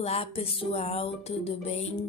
Olá pessoal, tudo bem?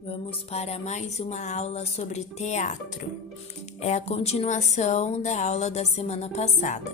Vamos para mais uma aula sobre teatro. É a continuação da aula da semana passada.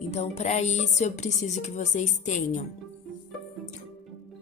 Então, para isso, eu preciso que vocês tenham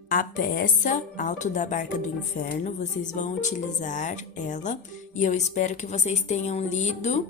a peça Alto da Barca do Inferno. Vocês vão utilizar ela e eu espero que vocês tenham lido.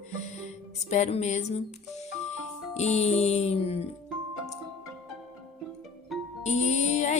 espero mesmo. E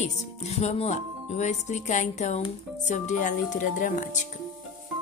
isso. Vamos lá. Eu vou explicar então sobre a leitura dramática.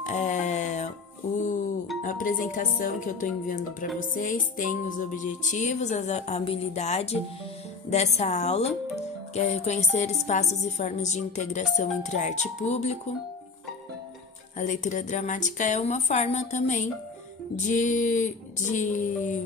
É, o, a apresentação que eu estou enviando para vocês tem os objetivos, a habilidade dessa aula, que é conhecer espaços e formas de integração entre arte e público. A leitura dramática é uma forma também de, de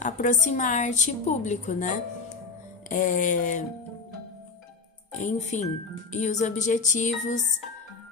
aproximar arte e público, né? É, enfim, e os objetivos: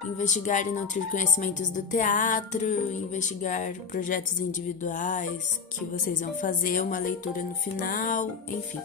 investigar e nutrir conhecimentos do teatro, investigar projetos individuais que vocês vão fazer, uma leitura no final, enfim.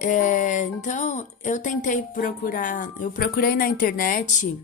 É, então, eu tentei procurar, eu procurei na internet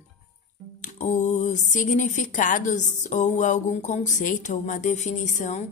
os significados ou algum conceito ou uma definição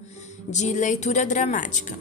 de leitura dramática.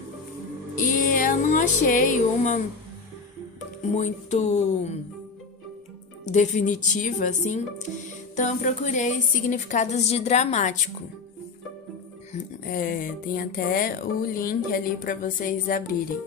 E eu não achei uma muito definitiva, assim. Então eu procurei significados de dramático. É, tem até o link ali para vocês abrirem.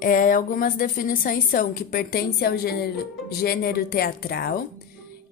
É, algumas definições são que pertence ao gênero, gênero teatral,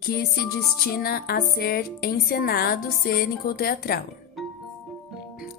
que se destina a ser encenado, cênico teatral.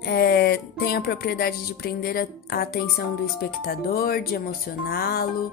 É, tem a propriedade de prender a, atenção do espectador, de emocioná-lo,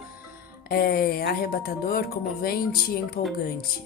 é, arrebatador, comovente e empolgante.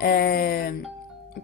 É,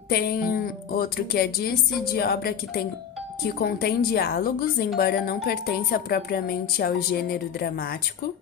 tem outro que é disse de obra que tem que contém diálogos, embora não pertença propriamente ao gênero dramático.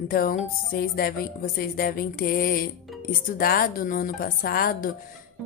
Então, vocês devem, vocês devem ter estudado no ano passado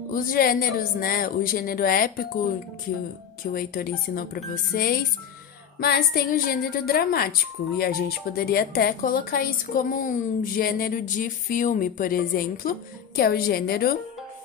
os gêneros, né? O gênero épico que, que o Heitor ensinou para vocês mas tem o gênero dramático, e a gente poderia até colocar isso como um gênero de filme, por exemplo, que é o gênero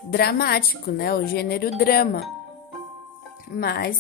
dramático, né? O gênero drama. Mas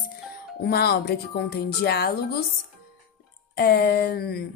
uma obra que contém diálogos, é,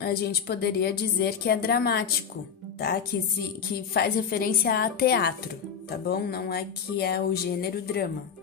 a gente poderia dizer que é dramático, tá? Que, se, que faz referência a teatro, tá bom? Não é que é o gênero drama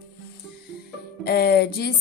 é, de,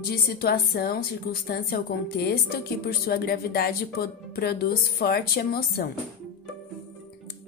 de situação, circunstância ou contexto que, por sua gravidade, produz forte emoção.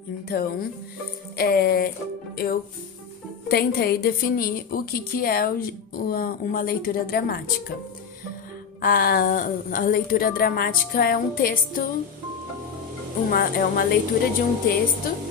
Então, é, eu tentei definir o que, que é uma leitura dramática. A, a leitura dramática é um texto, uma, é uma leitura de um texto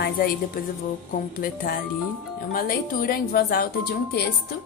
mas aí depois eu vou completar ali. É uma leitura em voz alta de um texto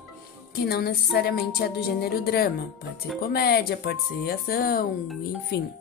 que não necessariamente é do gênero drama, pode ser comédia, pode ser ação, enfim.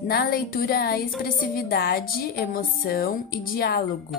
Na leitura há expressividade, emoção e diálogo,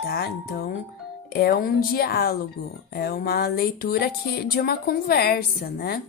tá? Então é um diálogo, é uma leitura que de uma conversa, né?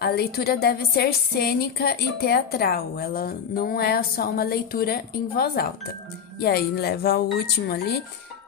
A leitura deve ser cênica e teatral, ela não é só uma leitura em voz alta. E aí leva ao último ali,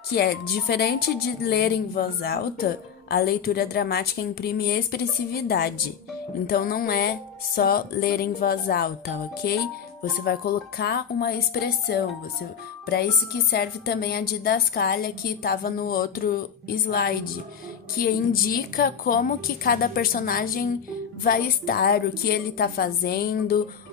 que é diferente de ler em voz alta, a leitura dramática imprime expressividade. Então não é só ler em voz alta, ok? Você vai colocar uma expressão. Você, para isso que serve também a didascalha que estava no outro slide, que indica como que cada personagem vai estar, o que ele está fazendo,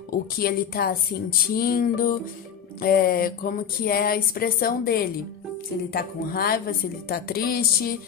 o que ele está sentindo, é, como que é a expressão dele. Se ele está com raiva, se ele está triste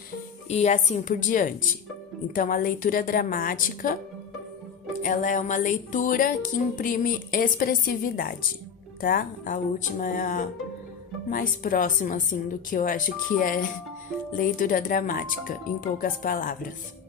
e assim por diante. Então a leitura dramática, ela é uma leitura que imprime expressividade, tá? A última é a mais próxima assim do que eu acho que é leitura dramática, em poucas palavras.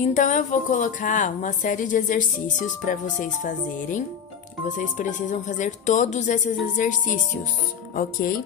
Então eu vou colocar uma série de exercícios para vocês fazerem. Vocês precisam fazer todos esses exercícios, ok?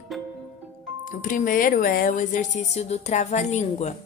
O primeiro é o exercício do trava-língua.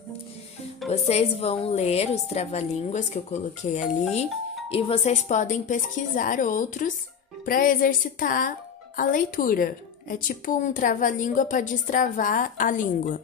Vocês vão ler os trava-línguas que eu coloquei ali e vocês podem pesquisar outros para exercitar a leitura. É tipo um trava-língua para destravar a língua.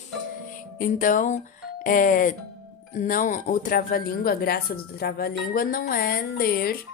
então, é, não o trava-língua, a graça do trava-língua não é ler.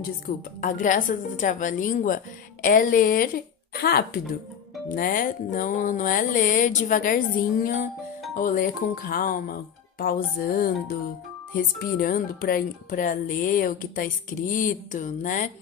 Desculpa, a graça do trava-língua é ler rápido, né? Não, não é ler devagarzinho ou ler com calma, pausando, respirando para ler o que está escrito, né?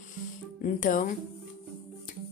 Então,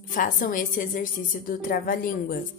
façam esse exercício do trava-línguas,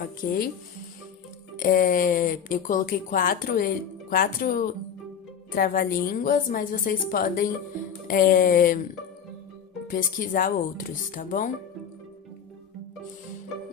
ok? É, eu coloquei quatro, quatro trava-línguas, mas vocês podem é, pesquisar outros, tá bom?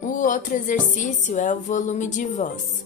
O outro exercício é o volume de voz.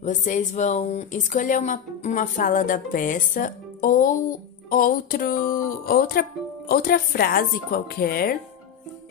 Vocês vão escolher uma, uma fala da peça ou outro, outra, outra frase qualquer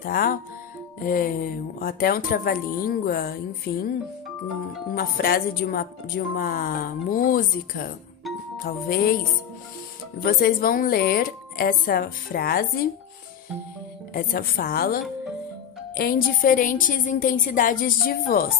tá? É, até um trava-língua, enfim, um, uma frase de uma, de uma música, talvez. Vocês vão ler essa frase, essa fala, em diferentes intensidades de voz.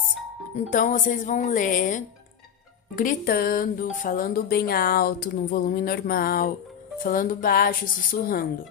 Então, vocês vão ler gritando, falando bem alto, num volume normal, falando baixo, sussurrando.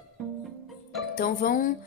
Então, vão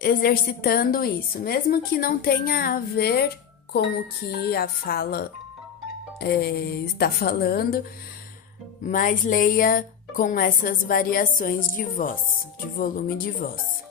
exercitando isso, mesmo que não tenha a ver com o que a fala é, está falando, mas leia com essas variações de voz, de volume de voz.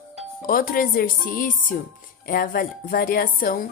Outro exercício é a variação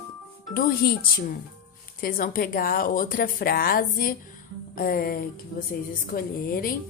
do ritmo. Vocês vão pegar outra frase é, que vocês escolherem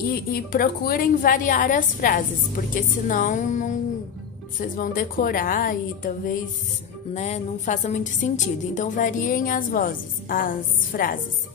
e, e, procurem variar as frases, porque senão não, vocês vão decorar e talvez né, não faça muito sentido. Então variem as vozes, as frases.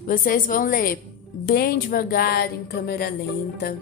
Vocês vão ler bem devagar, em câmera lenta,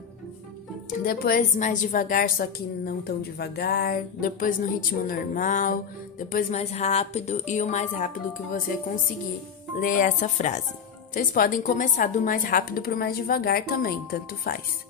depois mais devagar, só que não tão devagar, depois no ritmo normal, depois mais rápido e o mais rápido que você conseguir ler essa frase. Vocês podem começar do mais rápido para o mais devagar também, tanto faz.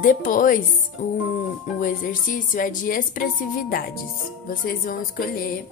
Depois, o, o exercício é de expressividades. Vocês vão escolher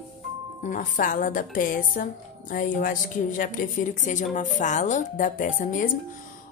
uma fala da peça. Aí eu acho que eu já prefiro que seja uma fala da peça mesmo,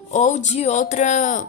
ou de outra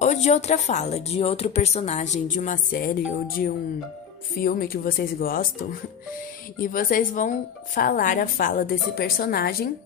ou de outra fala, de outro personagem, de uma série ou de um filme que vocês gostam. E vocês vão falar a fala desse personagem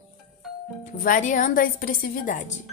variando a expressividade.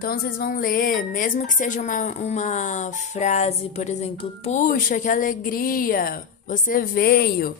Então vocês vão ler, mesmo que seja uma, uma frase, por exemplo, puxa, que alegria, você veio.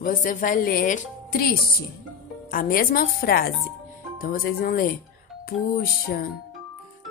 Você vai ler triste, a mesma frase. Então vocês vão ler, puxa,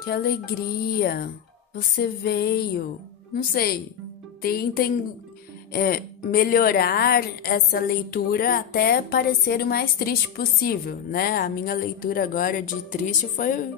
que alegria, você veio. Não sei, tentem é, melhorar essa leitura até parecer o mais triste possível, né? A minha leitura agora de triste foi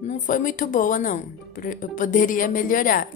não foi muito boa, não. Eu poderia melhorar.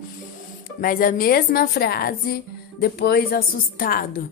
Mas a mesma frase, depois assustado.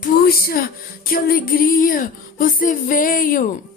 Puxa, que alegria! Você veio!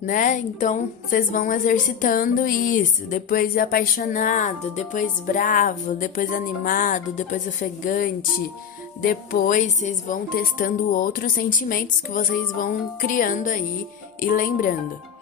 né? Então vocês vão exercitando isso. Depois apaixonado, depois bravo, depois animado, depois ofegante. Depois vocês vão testando outros sentimentos que vocês vão criando aí e lembrando.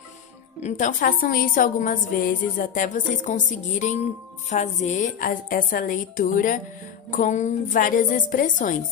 Então façam isso algumas vezes até vocês conseguirem fazer a, essa leitura com várias expressões,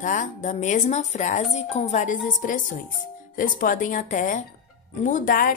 tá? Da mesma frase com várias expressões. Vocês podem até mudar,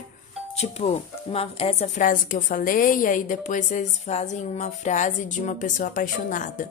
tipo, uma, essa frase que eu falei, e aí depois vocês fazem uma frase de uma pessoa apaixonada.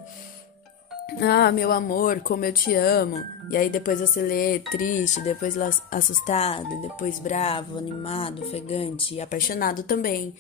Ah, meu amor, como eu te amo. E aí depois você lê triste, depois assustado, depois bravo, animado, ofegante, apaixonado também.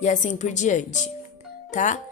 E assim por diante, tá?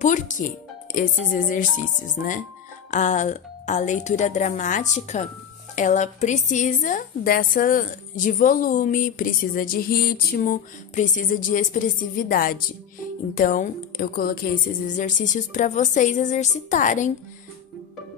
Por que esses exercícios, né? A, a leitura dramática ela precisa dessa de volume, precisa de ritmo, precisa de expressividade. Então, eu coloquei esses exercícios para vocês exercitarem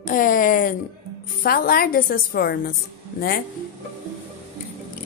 é, falar dessas formas, né?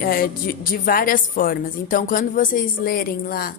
é, de, de várias formas. Então, quando vocês lerem lá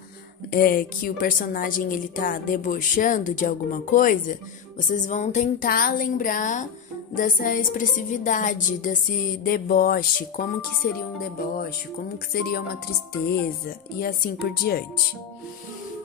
é, que o personagem ele tá debochando de alguma coisa, vocês vão tentar lembrar dessa expressividade, desse deboche, como que seria um deboche, como que seria uma tristeza e assim por diante.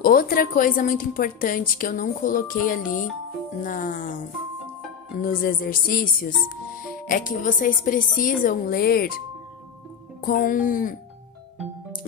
Outra coisa muito importante que eu não coloquei ali na nos exercícios é que vocês precisam ler com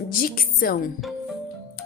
dicção.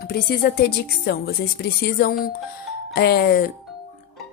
Precisa ter dicção. Vocês precisam é,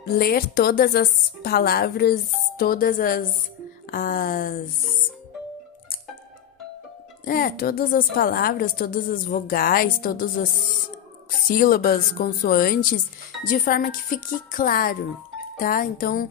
ler todas as palavras, todas as, as é, todas as palavras, todas as vogais, todas as sílabas, consoantes, de forma que fique claro, tá? Então,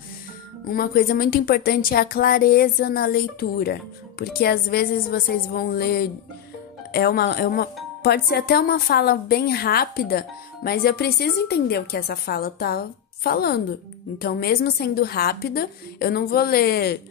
uma coisa muito importante é a clareza na leitura, porque às vezes vocês vão ler é uma é uma pode ser até uma fala bem rápida, mas eu preciso entender o que essa fala tá falando. Então, mesmo sendo rápida, eu não vou ler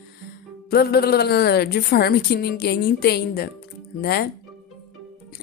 blá, blá, blá, de forma que ninguém entenda, né?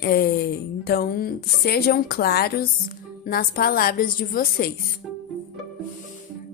É, então, sejam claros nas palavras de vocês.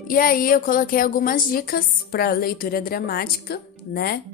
E aí eu coloquei algumas dicas para leitura dramática, né?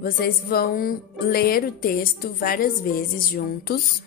Vocês vão ler o texto várias vezes juntos.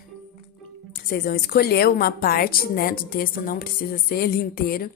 Vocês vão escolher uma parte, né, do texto, não precisa ser ele inteiro.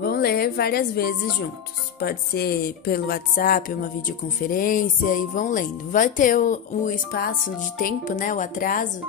Vão ler várias vezes juntos. Pode ser pelo WhatsApp, uma videoconferência e vão lendo. Vai ter o, o espaço de tempo, né, o atraso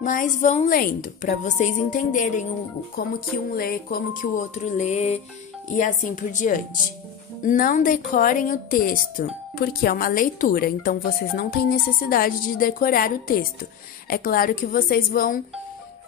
mas vão lendo para vocês entenderem o, como que um lê, como que o outro lê e assim por diante. Não decorem o texto, porque é uma leitura, então vocês não têm necessidade de decorar o texto. É claro que vocês vão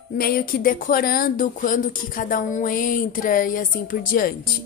meio que decorando quando que cada um entra e assim por diante.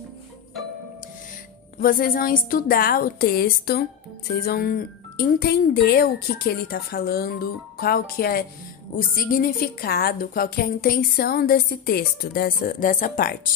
Vocês vão estudar o texto, vocês vão entender o que que ele tá falando, qual que é o significado, qual é a intenção desse texto, dessa, dessa parte.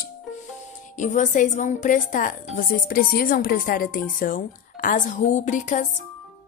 E vocês vão prestar, vocês precisam prestar atenção às rúbricas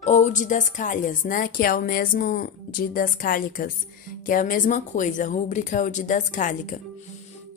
ou didascálias, né? Que é o mesmo didascálicas, que é a mesma coisa, rúbrica ou didascálica,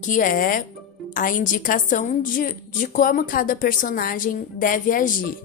que é a indicação de, de como cada personagem deve agir,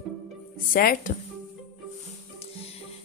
certo?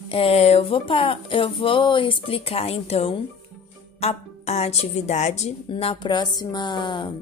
É, eu, vou eu vou explicar então a, a atividade na próxima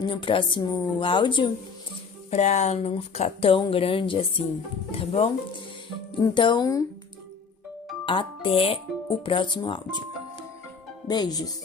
no próximo áudio para não ficar tão grande assim, tá bom? Então, até o próximo áudio. Beijos.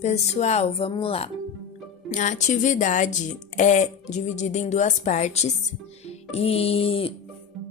Pessoal, vamos lá. A atividade é dividida em duas partes e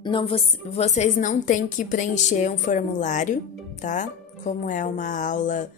não vocês não têm que preencher um formulário, tá? Como é uma aula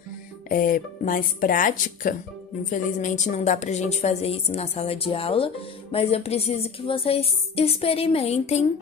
é, mais prática, infelizmente não dá pra gente fazer isso na sala de aula, mas eu preciso que vocês experimentem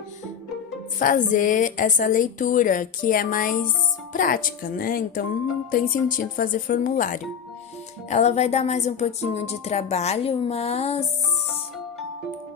fazer essa leitura que é mais prática, né? Então não tem sentido fazer formulário. Ela vai dar mais um pouquinho de trabalho, mas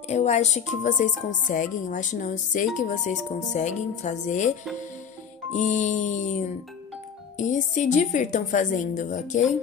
eu acho que vocês conseguem. Eu acho não, eu sei que vocês conseguem fazer e e se divirtam fazendo, ok?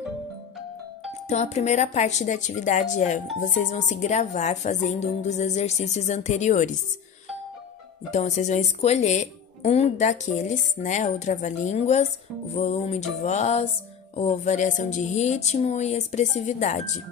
Então a primeira parte da atividade é vocês vão se gravar fazendo um dos exercícios anteriores. Então vocês vão escolher um daqueles, né? O trava-línguas, o volume de voz, ou variação de ritmo e expressividade.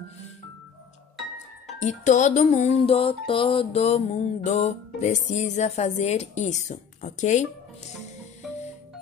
E todo mundo, todo mundo precisa fazer isso, ok?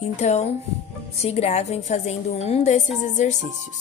Então, se gravem fazendo um desses exercícios.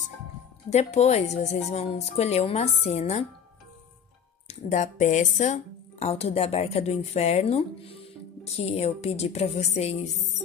Depois, vocês vão escolher uma cena da peça Alto da Barca do Inferno, que eu pedi para vocês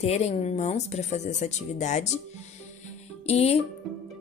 terem em mãos para fazer essa atividade e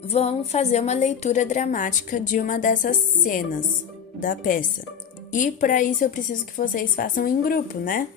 vão fazer uma leitura dramática de uma dessas cenas da peça. E para isso eu preciso que vocês façam em grupo, né?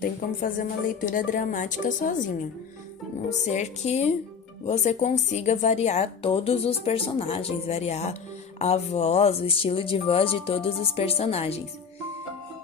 tem como fazer uma leitura dramática sozinho. A não ser que você consiga variar todos os personagens, variar a voz, o estilo de voz de todos os personagens.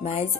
Mas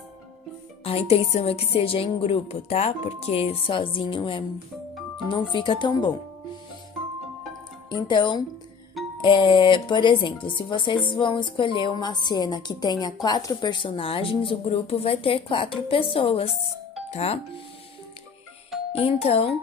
a intenção é que seja em grupo, tá? Porque sozinho é não fica tão bom. Então, é, por exemplo, se vocês vão escolher uma cena que tenha quatro personagens, o grupo vai ter quatro pessoas, tá? Então,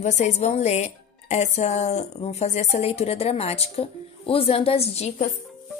vocês vão ler essa, vão fazer essa leitura dramática usando as dicas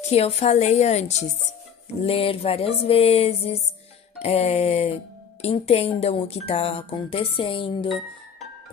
que eu falei antes. Ler várias vezes, é, entendam o que está acontecendo,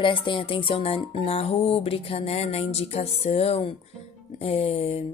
prestem atenção na, na rúbrica, né, na indicação, é,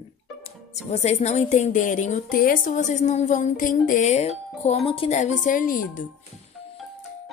se vocês não entenderem o texto, vocês não vão entender como que deve ser lido.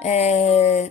É,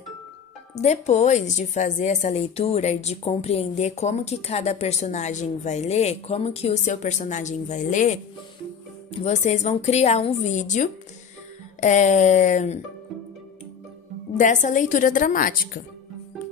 depois de fazer essa leitura e de compreender como que cada personagem vai ler, como que o seu personagem vai ler, vocês vão criar um vídeo é, dessa leitura dramática,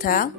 tá?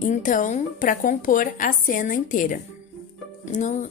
Então, para compor a cena inteira.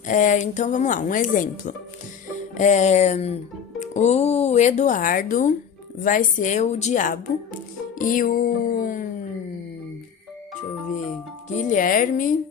É, então vamos lá, um exemplo. É, o Eduardo vai ser o diabo e o. Deixa eu ver. Guilherme.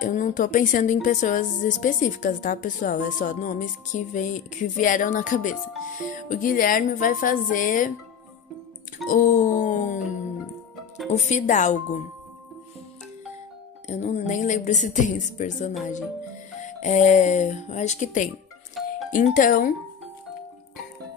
Eu não tô pensando em pessoas específicas, tá, pessoal? É só nomes que, vem, que vieram na cabeça. O Guilherme vai fazer o. O Fidalgo. Eu não, nem lembro se tem esse personagem. É, acho que tem. Então,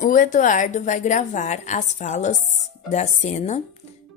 o Eduardo vai gravar as falas da cena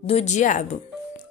do diabo.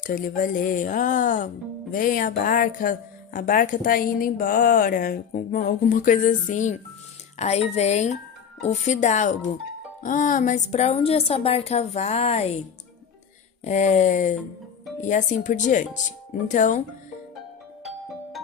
Então ele vai ler: Ah, vem a barca, a barca tá indo embora, alguma, alguma coisa assim. Aí vem o Fidalgo: Ah, mas para onde essa barca vai? É, e assim por diante. Então,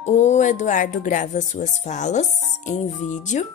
o Eduardo grava suas falas em vídeo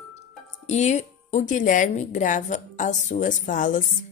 e o Guilherme grava as suas falas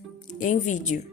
em vídeo.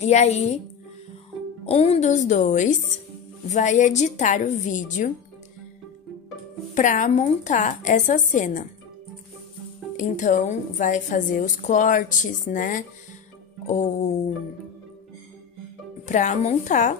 E aí, um dos dois vai editar o vídeo para montar essa cena. Então, vai fazer os cortes, né? Ou para montar,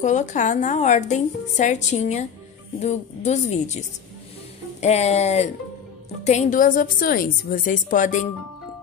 colocar na ordem certinha do, dos vídeos. É, tem duas opções. Vocês podem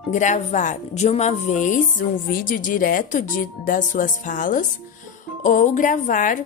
gravar de uma vez um vídeo direto de, das suas falas ou gravar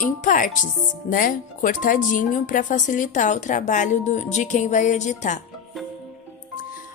em partes, né? Cortadinho para facilitar o trabalho do, de quem vai editar.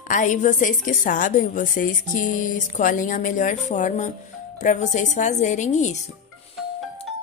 Aí vocês que sabem, vocês que escolhem a melhor forma para vocês fazerem isso.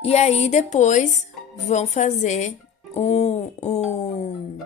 E aí depois vão fazer um, um,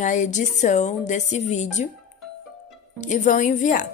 a edição desse vídeo e vão enviar.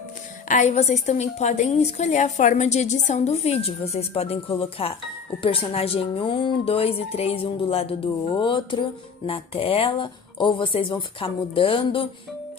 Aí vocês também podem escolher a forma de edição do vídeo. Vocês podem colocar o personagem 1, 2 e 3 um do lado do outro na tela, ou vocês vão ficar mudando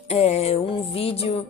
é, um vídeo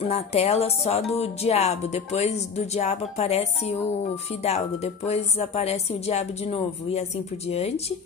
na tela só do diabo, depois do diabo aparece o fidalgo, depois aparece o diabo de novo e assim por diante.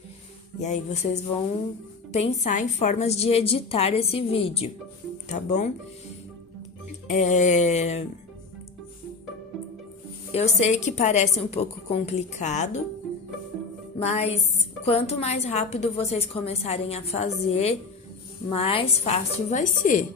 E aí vocês vão pensar em formas de editar esse vídeo, tá bom? É... Eu sei que parece um pouco complicado, mas quanto mais rápido vocês começarem a fazer, mais fácil vai ser.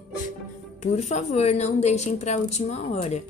Por favor, não deixem para a última hora.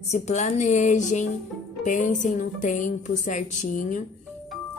Se planejem, pensem no tempo certinho.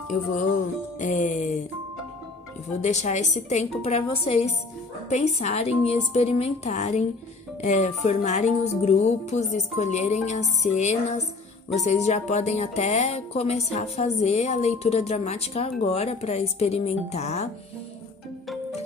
Eu vou, é, eu vou deixar esse tempo para vocês pensarem e experimentarem, é, formarem os grupos, escolherem as cenas. Vocês já podem até começar a fazer a leitura dramática agora para experimentar,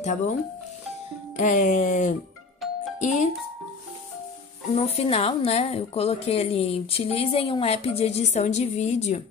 tá bom? É, e no final, né, eu coloquei ali: utilizem um app de edição de vídeo.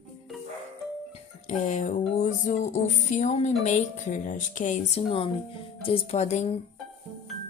É, eu uso o Filmmaker, acho que é esse o nome. Vocês podem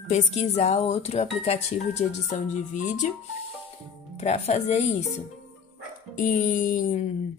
pesquisar outro aplicativo de edição de vídeo para fazer isso. E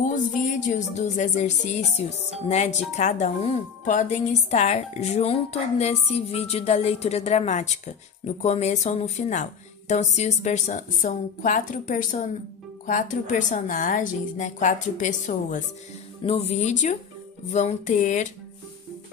os vídeos dos exercícios, né, de cada um podem estar junto nesse vídeo da leitura dramática, no começo ou no final. Então, se os são quatro, person quatro personagens, né, quatro pessoas no vídeo, vão ter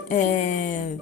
é,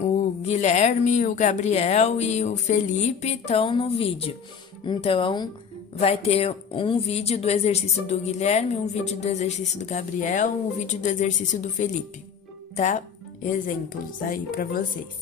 o Guilherme, o Gabriel e o Felipe estão no vídeo. Então, vai ter um vídeo do exercício do Guilherme, um vídeo do exercício do Gabriel, um vídeo do exercício do Felipe, tá? Exemplos aí para vocês.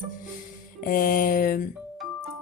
É,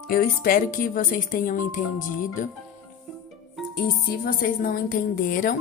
eu espero que vocês tenham entendido. E se vocês não entenderam,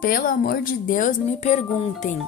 pelo amor de Deus, me perguntem,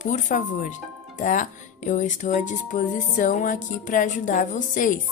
por favor, tá? Eu estou à disposição aqui para ajudar vocês.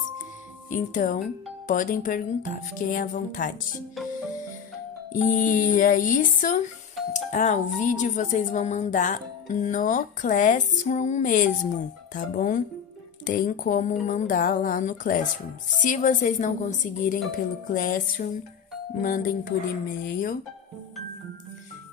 Então, podem perguntar, fiquem à vontade. E é isso. Ah, o vídeo vocês vão mandar no Classroom mesmo, tá bom? Tem como mandar lá no Classroom. Se vocês não conseguirem pelo Classroom, mandem por e-mail.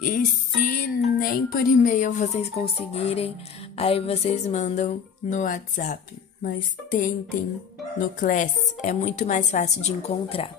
E se nem por e-mail vocês conseguirem, aí vocês mandam no WhatsApp. Mas tentem no Class, é muito mais fácil de encontrar.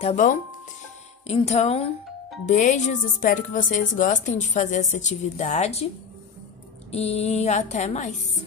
Tá bom? Então, beijos, espero que vocês gostem de fazer essa atividade e até mais.